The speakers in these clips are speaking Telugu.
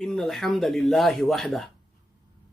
إن الحمد لله وحده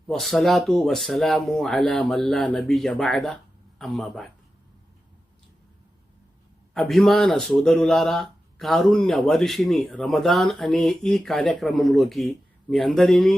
والصلاة والسلام على من لا نبي بعده أما بعد అభిమాన సోదరులారా కారుణ్య వర్షిని రమదాన్ అనే ఈ కార్యక్రమంలోకి మీ అందరినీ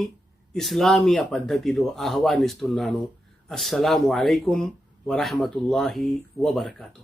ఇస్లామీయ పద్ధతిలో ఆహ్వానిస్తున్నాను అస్సలాము అలైకుం వరహమతుల్లాహి వబర్కాతు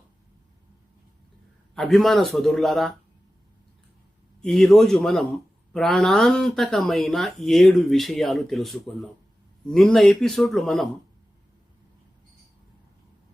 అభిమాన సోదరులారా ఈరోజు మనం ప్రాణాంతకమైన ఏడు విషయాలు తెలుసుకుందాం. నిన్న ఎపిసోడ్లో మనం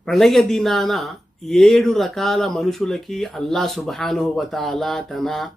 ప్రళయ దినాన ఏడు రకాల మనుషులకి అల్లా సుబానువతాల తన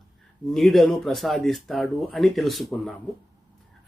నీడను ప్రసాదిస్తాడు అని తెలుసుకున్నాము.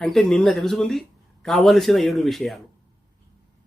అంటే నిన్న తెలుసుకుంది కావలసిన ఏడు విషయాలు.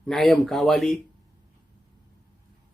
న్యాయం కావాలి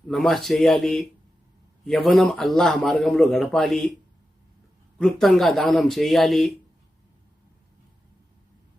నమాజ్ చేయాలి యవనం అల్లాహ్ మార్గంలో గడపాలి క్లుప్తంగా దానం చేయాలి.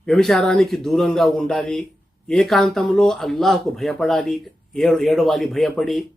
వ్యభిచారానికి దూరంగా ఉండాలి. ఏకాంతంలో అల్లాహకు భయపడాలి. ఏడు ఏడవాలి భయపడి.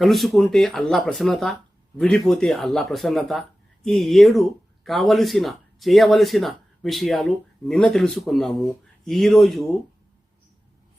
కలుసుకుంటే అల్లా ప్రసన్నత విడిపోతే అల్లా ప్రసన్నత. ఈ ఏడు కావలసిన చేయవలసిన విషయాలు నిన్న తెలుసుకున్నాము. ఈరోజు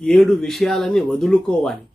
ఏడు విషయాలని వదులుకోవాలి.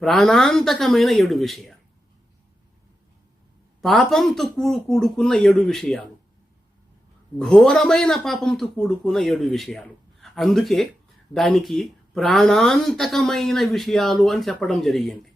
ప్రాణాంతకమైన ఏడు విషయాలు. పాపంతో కూడుకున్న ఏడు విషయాలు. ఘోరమైన పాపంతో కూడుకున్న ఏడు విషయాలు. అందుకే దానికి ప్రాణాంతకమైన విషయాలు అని చెప్పడం జరిగింది.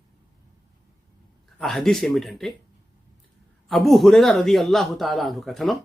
ఆ హదీస్ ఏమిటంటే అబు హురెర రది అల్లాహు తాలా అను కథనం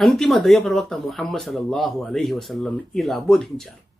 అంతిమ దయ ప్రవక్త ముహమ్మద్ సలల్లాహు అలైహి వసల్లం ఇలా బోధించారు.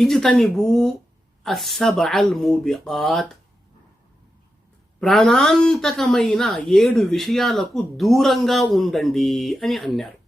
ఇజ్తనిబూ అస్సబ్ అల్ మూబిఆత్ ప్రాణాంతకమైన ఏడు విషయాలకు దూరంగా ఉండండి అని అన్నారు.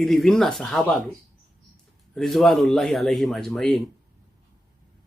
ఇది విన్న సహాబాలు రిజ్వానుల్లాహి అలహిం అజ్మయీన్.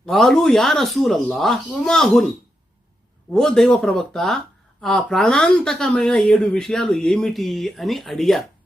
వాలు యా రసూలల్లాహ్ ఉమాహున్ ఓ దైవ ప్రవక్త ఆ ప్రాణాంతకమైన ఏడు విషయాలు ఏమిటి? అని అడిగారు.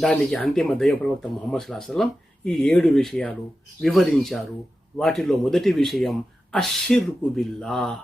దానికి అంతిమ దైవ ప్రవక్త ముహమ్మద్ సుల్లాహం ఈ ఏడు విషయాలు వివరించారు. వాటిలో మొదటి విషయం అషిర్కు బిల్లా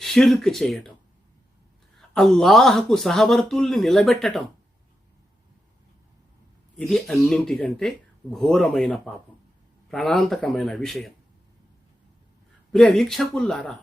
షిర్క్ చేయటం. అల్లాహకు సహవర్తుల్ని నిలబెట్టటం. ఇది అన్నింటికంటే ఘోరమైన పాపం. ప్రాణాంతకమైన విషయం. ప్రియ వీక్షకుల్లారా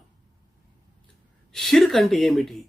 షిర్క్ అంటే ఏమిటి?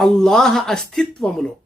అల్లాహ అస్తిత్వములో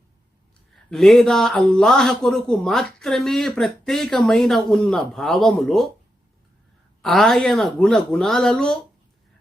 లేదా అల్లాహ కొరకు మాత్రమే ప్రత్యేకమైన ఉన్న భావములో ఆయన గుణ గుణాలలో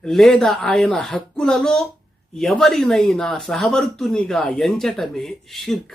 లేదా ఆయన హక్కులలో ఎవరినైనా సహవర్తునిగా ఎంచటమే షిర్క్.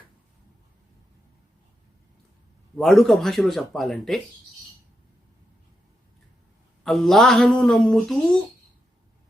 వాడుక భాషలో చెప్పాలంటే అల్లాహను నమ్ముతూ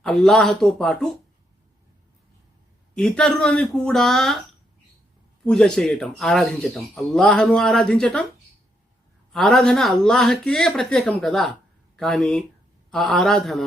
అల్లాహతో పాటు ఇతరులని కూడా పూజ చేయటం ఆరాధించటం. అల్లాహను ఆరాధించటం ఆరాధన అల్లాహకే ప్రత్యేకం కదా. కానీ ఆ ఆరాధన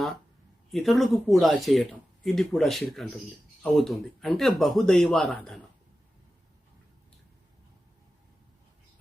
ఇతరులకు కూడా చేయటం. ఇది కూడా షిర్క్ అంటుంది అవుతుంది. అంటే బహుదైవారాధన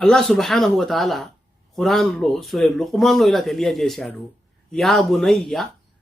అల్లా సుబానహువతాల ఖురాన్లో సురే లుక్మాన్లో ఇలా తెలియజేశాడు యా బునయ్య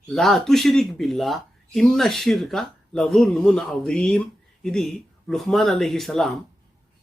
లా తుషిరిక్ బిల్లా ఇన్న షిర్క లజుల్మున్ అవీం ఇది లుహ్మాన్ అలీహిసలాం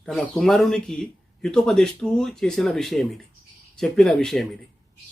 తన కుమారునికి హితోపదేశిస్తూ చేసిన విషయం ఇది చెప్పిన విషయం ఇది.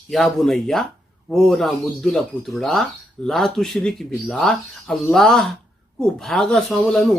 యా బునయ్య ఓ నా ముద్దుల పుత్రుడా లాతుషిరికి బిల్లా అల్లాహ్కు భాగస్వాములను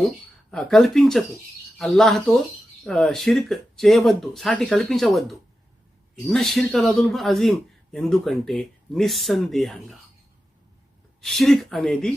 కల్పించకు. అల్లాహతో షిరిక్ చేయవద్దు సాటి కల్పించవద్దు. ఇన్న షిరిక్ అదుల్ అజీం ఎందుకంటే నిస్సందేహంగా. షిరిక్ అనేది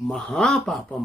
మహాపాపం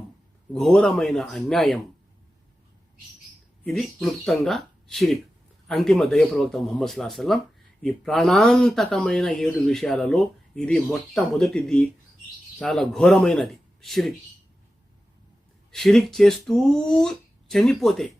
ఘోరమైన అన్యాయం. ఇది క్లుప్తంగా షిరిక్. అంతిమ దయప్రవక్త ముహమ్మద్ సుల్లాహల్లం ఈ ప్రాణాంతకమైన ఏడు విషయాలలో ఇది మొట్టమొదటిది. చాలా ఘోరమైనది. షిరిక్. షిరిక్ చేస్తూ చనిపోతే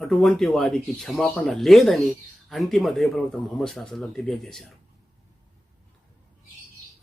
అటువంటి వారికి క్షమాపణ లేదని అంతిమ దైవప్రవక్త ముహమ్మద్ సుల్లాహల్లం తెలియజేశారు.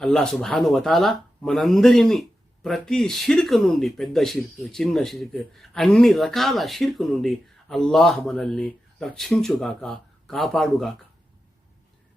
అల్లా సుభాను వతాల మనందరినీ ప్రతి షిర్క్ నుండి పెద్ద షిర్క్ చిన్న షిరిక్ అన్ని రకాల షిర్క్ నుండి అల్లాహ్ మనల్ని రక్షించుగాక కాపాడుగాక.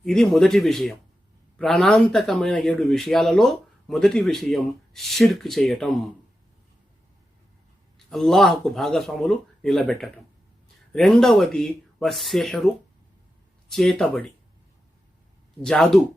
ఇది మొదటి విషయం. ప్రాణాంతకమైన ఏడు విషయాలలో మొదటి విషయం షిర్క్ చేయటం. అల్లాహకు భాగస్వాములు నిలబెట్టటం. రెండవది వస్సెహరు చేతబడి. జాదు.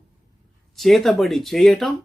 చేతబడి చేయటం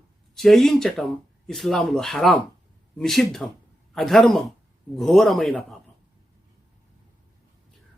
చేయించటం ఇస్లాంలో హరాం నిషిద్ధం అధర్మం ఘోరమైన పాపం.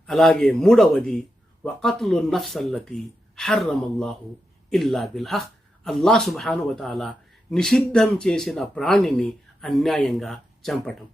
అలాగే మూడవది వకత్లు నఫ్సల్లతి హర్రమల్లాహు ఇల్లా బిల్హక్ అల్లా సుబానువతాల నిషిద్ధం చేసిన ప్రాణిని అన్యాయంగా చంపటం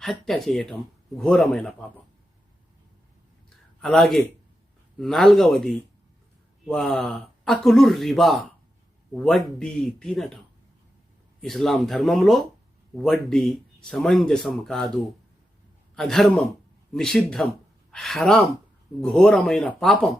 హత్య చేయటం ఘోరమైన పాపం. అలాగే నాలుగవది వా అకులు రిబా వడ్డీ తినటం. ఇస్లాం ధర్మంలో వడ్డీ సమంజసం కాదు అధర్మం నిషిద్ధం హరాం ఘోరమైన పాపం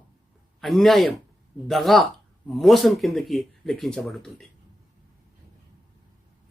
అన్యాయం దగా మోసం కిందకి లెక్కించబడుతుంది.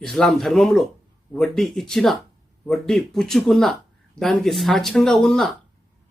ఇస్లాం ధర్మంలో వడ్డీ ఇచ్చిన వడ్డీ పుచ్చుకున్న దానికి సాక్ష్యంగా ఉన్న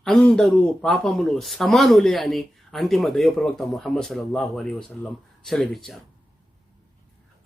అందరూ పాపములు సమానులే అని అంతిమ దైవప్రవక్త ముహమ్మద్ సల్లల్లాహు అలీ వసల్లం సెలవిచ్చారు.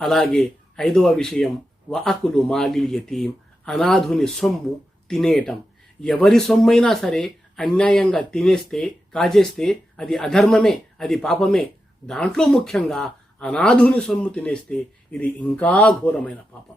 అలాగే ఐదవ విషయం వాకులు మాలిల్ యతీం అనాథుని సొమ్ము తినేయటం ఎవరి సొమ్మైనా సరే అన్యాయంగా తినేస్తే కాజేస్తే అది అధర్మమే అది పాపమే. దాంట్లో ముఖ్యంగా అనాథుని సొమ్ము తినేస్తే ఇది ఇంకా ఘోరమైన పాపం.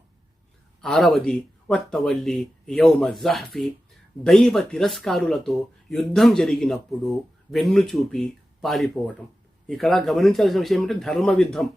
ఆరవది వత్తవల్లి యౌమ జహఫి. దైవ తిరస్కారులతో యుద్ధం జరిగినప్పుడు వెన్ను చూపి పారిపోవటం ఇక్కడ గమనించాల్సిన విషయం ఏంటంటే ధర్మ యుద్ధం.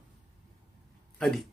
అది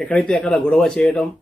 ఎక్కడైతే ఎక్కడ గొడవ చేయటం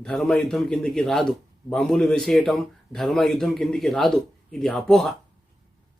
ధర్మ యుద్ధం కిందికి రాదు. బాంబులు వేసేయటం ధర్మ యుద్ధం కిందికి రాదు. ఇది అపోహ.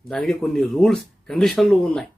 దానికి కొన్ని రూల్స్ కండిషన్లు ఉన్నాయి.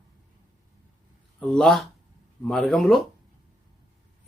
అల్లాహ్ మార్గంలో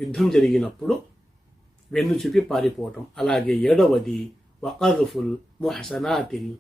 యుద్ధం జరిగినప్పుడు వెన్ను చూపి పారిపోవటం. అలాగే ఏడవది వకర్ఫుల్ ముహసనాతిల్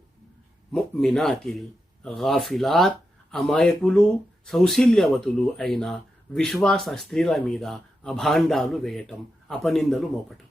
ముమినాతిల్ గాఫిలాత్ అమాయకులు సౌశీల్యవతులు అయిన విశ్వాస స్త్రీల మీద అభాండాలు వేయటం అపనిందలు మోపటం.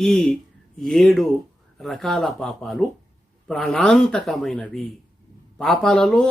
ఈ ఏడు రకాల పాపాలు ప్రాణాంతకమైనవి. పాపాలలో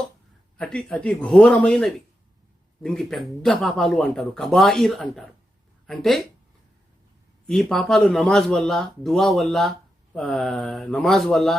అతి అతి ఘోరమైనవి. దీనికి పెద్ద పాపాలు అంటారు కబాయిర్ అంటారు. అంటే ఈ పాపాలు నమాజ్ వల్ల దువా వల్ల నమాజ్ వల్ల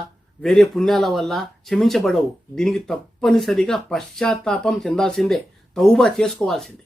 వేరే పుణ్యాల వల్ల క్షమించబడవు. దీనికి తప్పనిసరిగా పశ్చాత్తాపం చెందాల్సిందే తౌబా చేసుకోవాల్సిందే.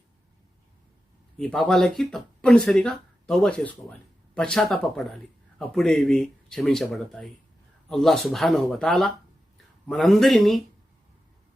ఈ పాపాలకి తప్పనిసరిగా తౌబా చేసుకోవాలి పశ్చాత్తాపడాలి అప్పుడే ఇవి క్షమించబడతాయి. అల్లా సుభానువతాల మనందరినీ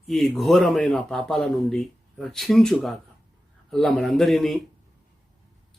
ఈ ఘోరమైన పాపాల నుండి రక్షించుగాక. అల్లా మనందరినీ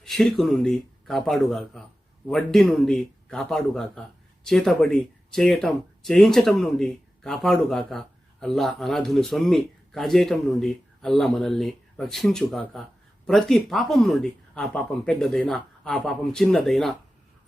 షిర్కు నుండి కాపాడుగాక వడ్డీ నుండి కాపాడుగాక చేతబడి చేయటం చేయించటం నుండి కాపాడుగాక అల్లా అనాథుని సొమ్మి కాజేయటం నుండి అల్లా మనల్ని రక్షించుగాక. ప్రతి పాపం నుండి ఆ పాపం పెద్దదైనా ఆ పాపం చిన్నదైనా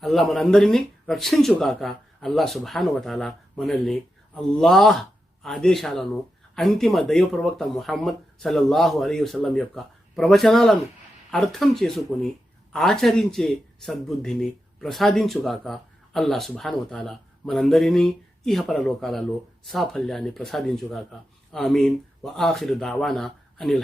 అల్లా మనందరినీ రక్షించుగాక. అల్లా సుభానువతాల మనల్ని అల్లాహ్ ఆదేశాలను అంతిమ దైవ ప్రవక్త ముహమ్మద్ సల్లల్లాహు అలీ వసల్లం యొక్క ప్రవచనాలను అర్థం చేసుకుని ఆచరించే సద్బుద్ధిని ప్రసాదించుగాక అల్లా సుభానువతాల మనందరినీ ఇహపర లోకాలలో సాఫల్యాన్ని ప్రసాదించుగాక. ఆమీన్. వ ఆఖిరు దావానా అనిల్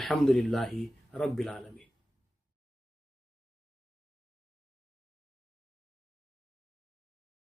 హమ్దులిల్లాహి రబ్బిలాలమీన్